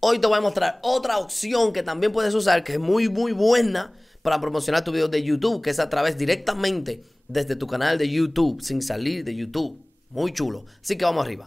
Hoy te voy a mostrar otra opción que también puedes usar, que es muy, muy buena para promocionar tu video de YouTube, que es a través directamente desde tu canal de YouTube, sin salir de YouTube. Muy chulo. Así que vamos arriba.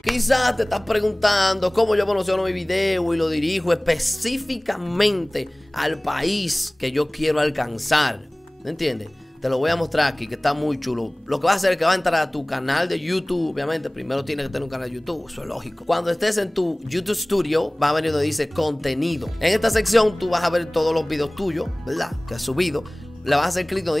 Quizás te estás preguntando cómo yo promociono mi video y lo dirijo específicamente al país que yo quiero alcanzar. ¿Me entiendes? Te lo voy a mostrar aquí, que está muy chulo. Lo que va a hacer es que va a entrar a tu canal de YouTube. Obviamente, primero tienes que tener un canal de YouTube, eso es lógico. Cuando estés en tu YouTube Studio, va a venir donde dice contenido. En esta sección, tú vas a ver todos los videos tuyos, ¿verdad? Que has subido. Le vas a hacer clic donde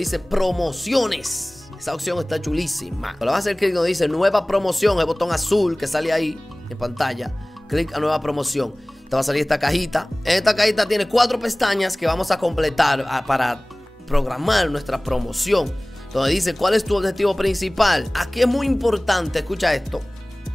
dice promociones. Esa opción está chulísima. Le vas a hacer clic donde dice nueva promoción, el botón azul que sale ahí en pantalla. Clic a nueva promoción. Te va a salir esta cajita. En esta cajita tiene cuatro pestañas que vamos a completar ah, para programar nuestra promoción. Donde dice cuál es tu objetivo principal. Aquí es muy importante, escucha esto.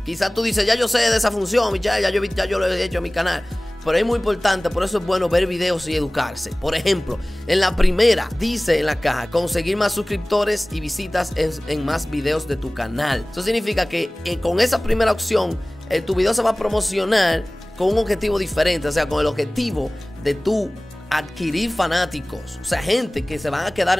Quizás tú dices, ya yo sé de esa función, ya, ya, yo, ya yo lo he hecho en mi canal. Pero es muy importante, por eso es bueno ver videos y educarse. Por ejemplo, en la primera dice en la caja, conseguir más suscriptores y visitas en, más videos de tu canal. Eso significa que eh, con esa primera opción, eh, tu video se va a promocionar con un objetivo diferente, o sea, con el objetivo de tu adquirir fanáticos, o sea, gente que se van a quedar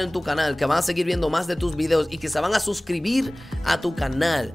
en tu canal, que van a seguir viendo más de tus videos y que se van a suscribir a tu canal.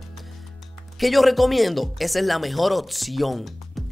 ¿Qué yo recomiendo? Esa es la mejor opción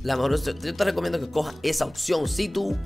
la mejor yo te recomiendo que cojas esa opción si tu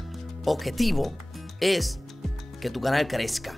objetivo es que tu canal crezca.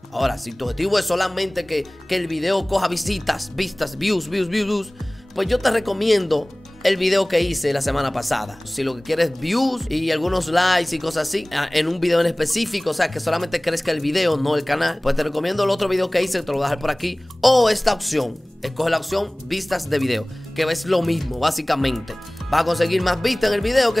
Ahora, si tu objetivo es solamente que, que el video coja visitas, vistas, views, views, views, pues yo te recomiendo el video que hice la semana pasada. Si lo que quieres views y algunos likes y cosas así ah, en un video en específico, o sea, que solamente crezca el video, no el canal, pues te recomiendo el otro video que hice, te lo voy a dejar por aquí. O esta opción, escoge la opción vistas de video, que es lo mismo, básicamente. Va a conseguir más vistas en el video que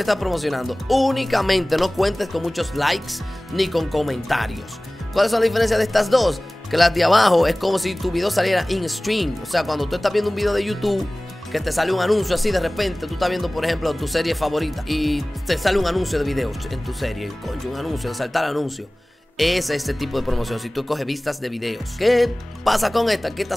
estás promocionando. Únicamente no cuentes con muchos likes ni con comentarios. ¿Cuáles son las diferencias de estas dos? Que las de abajo es como si tu video saliera in stream. O sea, cuando tú estás viendo un video de YouTube que te sale un anuncio así de repente, tú estás viendo, por ejemplo, tu serie favorita y te sale un anuncio de video en tu serie, coño, un anuncio, saltar anuncio. Es este tipo de promoción, si tú coges vistas de videos. ¿Qué pasa con esta? Que esta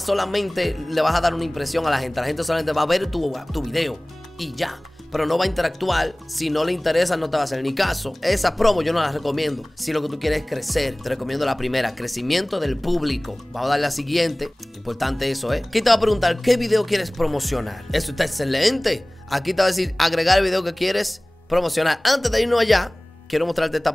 solamente le vas a dar una impresión a la gente. La gente solamente va a ver tu, tu video y ya pero no va a interactuar. Si no le interesa, no te va a hacer ni caso. Esa promo yo no la recomiendo. Si lo que tú quieres es crecer, te recomiendo la primera, crecimiento del público. Vamos a dar la siguiente. Importante eso, ¿eh? Aquí te va a preguntar, ¿qué video quieres promocionar? Eso está excelente. Aquí te va a decir, agregar el video que quieres promocionar. Antes de irnos allá, quiero mostrarte esta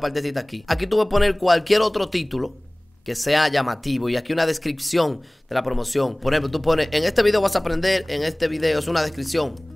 partecita aquí. Aquí tú vas a poner cualquier otro título que sea llamativo y aquí una descripción de la promoción. Por ejemplo, tú pones, en este video vas a aprender, en este video es una descripción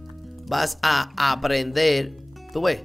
vas a aprender, tú ves,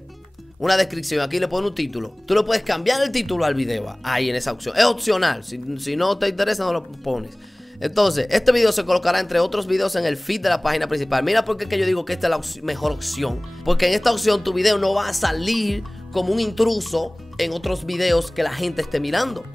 una descripción. Aquí le pones un título. Tú le puedes cambiar el título al video ahí en esa opción. Es opcional. Si, no te interesa, no lo pones. Entonces, este video se colocará entre otros videos en el feed de la página principal. Mira por qué que yo digo que esta es la mejor opción. Porque en esta opción tu video no va a salir como un intruso en otros videos que la gente esté mirando.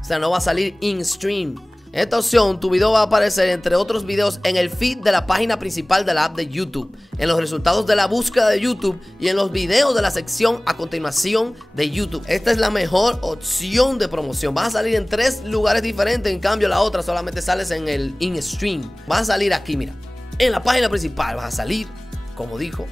O sea, no va a salir in stream. Esta opción, tu video va a aparecer entre otros videos en el feed de la página principal de la app de YouTube, en los resultados de la búsqueda de YouTube y en los videos de la sección a continuación de YouTube. Esta es la mejor opción de promoción. Vas a salir en tres lugares diferentes, en cambio la otra solamente sales en el in-stream. Vas a salir aquí, mira, en la página principal vas a salir, como dijo,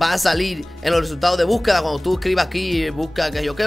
va a salir en los resultados de búsqueda cuando tú escribas aquí, busca que yo que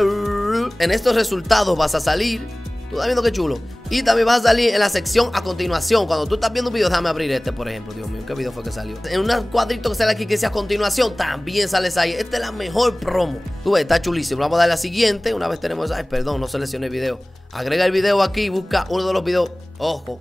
en estos resultados vas a salir Tú estás viendo qué chulo. Y también vas a salir en la sección a continuación. Cuando tú estás viendo un video, déjame abrir este, por ejemplo. Dios mío, ¿qué video fue que salió? En un cuadrito que sale aquí que dice a continuación, también sales ahí. Esta es la mejor promo. Tú ves, está chulísimo. Vamos a dar la siguiente. Una vez tenemos. Ay, perdón, no seleccioné el video. Agrega el video aquí busca uno de los videos. Ojo,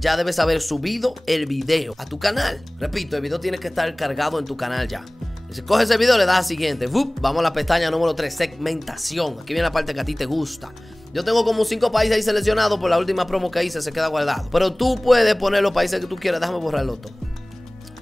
ya debes haber subido el video a tu canal. Repito, el video tiene que estar cargado en tu canal ya. Si coges el video, le das a siguiente. Vamos a la pestaña número 3, segmentación. Aquí viene la parte que a ti te gusta. Yo tengo como cinco países ahí seleccionados por la última promo que hice, se queda guardado. Pero tú puedes poner los países que tú quieras, déjame borrarlo todo.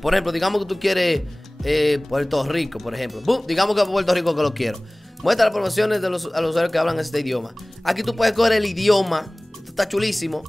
Por ejemplo, digamos que tú quieres eh, Puerto Rico, por ejemplo. Digamos que Puerto Rico que lo quiero. Muestra las promociones de los, a los usuarios que hablan este idioma. Aquí tú puedes coger el idioma. Esto está chulísimo.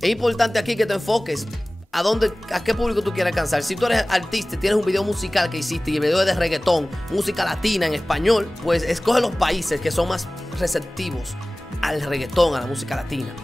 Es importante aquí que te enfoques a dónde, a qué público tú quieres alcanzar. Si tú eres artista tienes un video musical que hiciste y el video es de reggaetón, música latina en español, pues escoge los países que son más receptivos al reggaetón, a la música latina.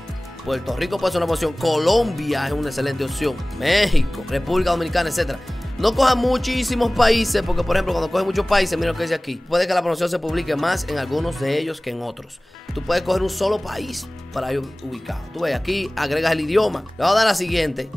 Puerto Rico puede ser una opción, Colombia es una excelente opción, México, República Dominicana, etc. No coja muchísimos países, porque por ejemplo, cuando coge muchos países, mira lo que dice aquí. Puede que la promoción se publique más en algunos de ellos que en otros. Tú puedes coger un solo país para ir ubicado. Tú ves aquí, agregas el idioma. Le voy a dar la siguiente.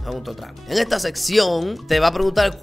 En esta sección te va a preguntar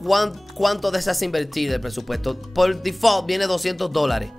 cuánto deseas invertir del presupuesto. Por default viene 200 dólares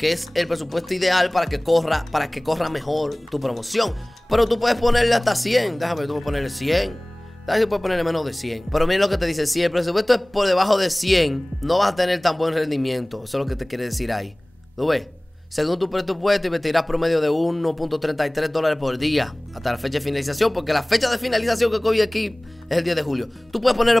que es el presupuesto ideal para que corra, para que corra mejor tu promoción. Pero tú puedes ponerle hasta 100. Déjame tú puedes ponerle 100. Déjame si puedes ponerle menos de 100. Pero mira lo que te dice. Si el presupuesto es por debajo de 100, no vas a tener tan buen rendimiento. Eso es lo que te quiere decir ahí. ¿Tú ves? Según tu presupuesto, invertirás promedio de 1.33 dólares por día hasta la fecha de finalización, porque la fecha de finalización que cogí aquí es el 10 de julio. Tú puedes ponerlo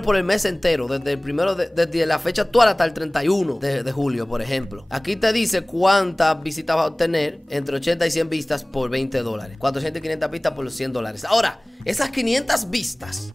por el mes entero, desde el primero, desde la fecha actual hasta el 31 de, julio, por ejemplo. Aquí te dice cuántas visitas vas a obtener, entre 80 y 100 vistas por 20 dólares. 400 y 500 vistas por los 100 dólares. Ahora, esas 500 vistas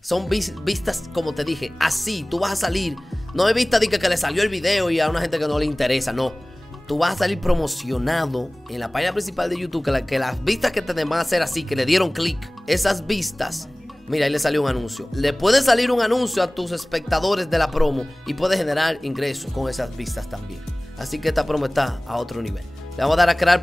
son vistas, como te dije, así. Tú vas a salir. No he visto que, que le salió el video y a una gente que no le interesa, no tú vas a salir promocionado en la página principal de YouTube, que, las vistas que te van hacer así, que le dieron clic, esas vistas, mira, ahí le salió un anuncio. Le puede salir un anuncio a tus espectadores de la promo y puede generar ingresos con esas vistas también. Así que esta promo está a otro nivel. Le vamos a dar a crear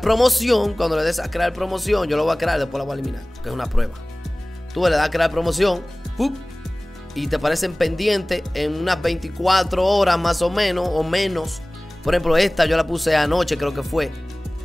promoción. Cuando le des a crear promoción, yo lo voy a crear, después la voy a eliminar, que es una prueba. Tú le das a crear promoción y te parecen pendientes en unas 24 horas más o menos o menos por ejemplo, esta yo la puse anoche, creo que fue.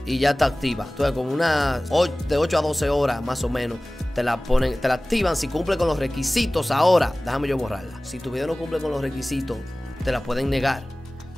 Y ya está activa. Entonces, con una de 8 a 12 horas más o menos, te la ponen, te la activan si cumple con los requisitos ahora. Déjame yo borrarla. Si tu video no cumple con los requisitos, te la pueden negar.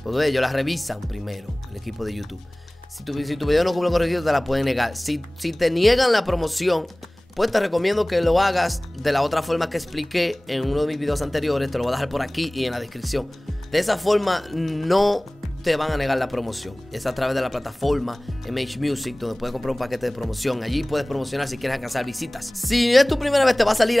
Pues ellos la revisan primero, el equipo de YouTube. Si tu, si tu video no cumple con los requisitos, te la pueden negar. Si, si te niegan la promoción, pues te recomiendo que lo hagas de la otra forma que expliqué en uno de mis videos anteriores. Te lo voy a dejar por aquí y en la descripción. De esa forma no te van a negar la promoción. Es a través de la plataforma MH Music, donde puedes comprar un paquete de promoción. Allí puedes promocionar si quieres alcanzar visitas. Si es tu primera vez, te va a salir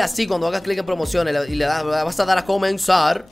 así cuando hagas clic en promociones y le, vas a dar a comenzar.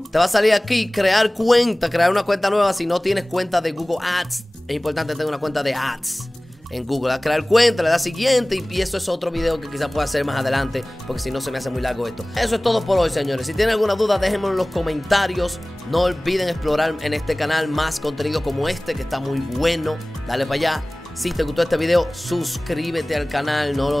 Te va a salir aquí crear cuenta, crear una cuenta nueva si no tienes cuenta de Google Ads. Es importante tener una cuenta de Ads en Google. A crear cuenta, le da siguiente y, eso es otro video que quizás pueda hacer más adelante porque si no se me hace muy largo esto. Eso es todo por hoy, señores. Si tienen alguna duda, déjenmelo en los comentarios. No olviden explorar en este canal más contenido como este que está muy bueno. Dale para allá. Si te gustó este video, suscríbete al canal, no lo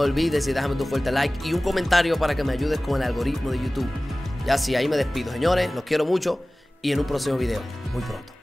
olvides y déjame tu fuerte like y un comentario para que me ayudes con el algoritmo de YouTube. Ya sí, ahí me despido, señores. Los quiero mucho y en un próximo video, muy pronto.